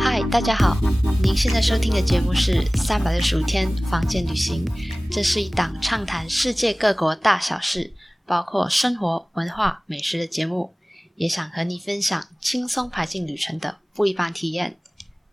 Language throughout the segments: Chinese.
嗨，大家好，您现在收听的节目是《三百六十五天房间旅行》，这是一档畅谈世界各国大小事，包括生活、文化、美食的节目，也想和你分享轻松排进旅程的不一般体验。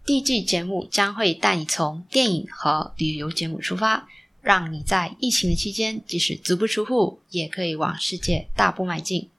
第一季节目将会带你从电影和旅游节目出发，让你在疫情的期间，即使足不出户，也可以往世界大步迈进。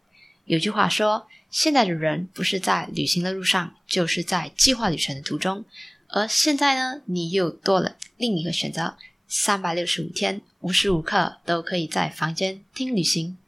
有句话说，现在的人不是在旅行的路上，就是在计划旅程的途中。而现在呢，你又多了另一个选择：三百六十五天，无时无刻都可以在房间听旅行。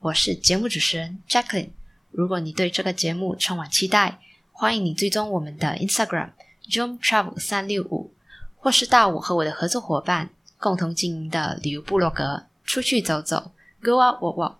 我是节目主持人 Jacqueline。如果你对这个节目充满期待，欢迎你追踪我们的 Instagram Jom Travel 三六五，或是到我和我的合作伙伴共同经营的旅游部落格出去走走，Go out walk walk。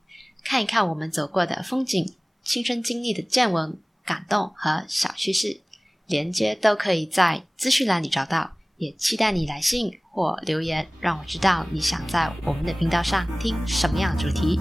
看一看我们走过的风景、亲身经历的见闻、感动和小趣事，连接都可以在资讯栏里找到。也期待你来信或留言，让我知道你想在我们的频道上听什么样的主题。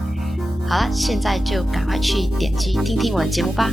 好了，现在就赶快去点击听听我的节目吧。